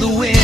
the wind.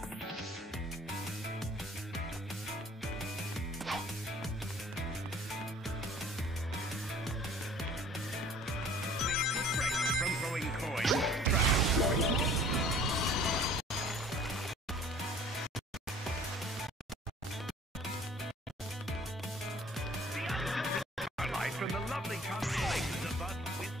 From the lovely full of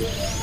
Yeah.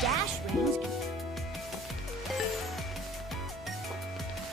Dash rings.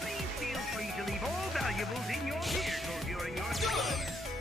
Please feel free to leave all valuables in your vehicle during your Good.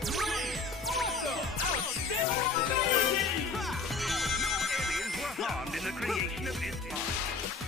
three. Awesome. stay. No aliens were harmed in the creation of this park.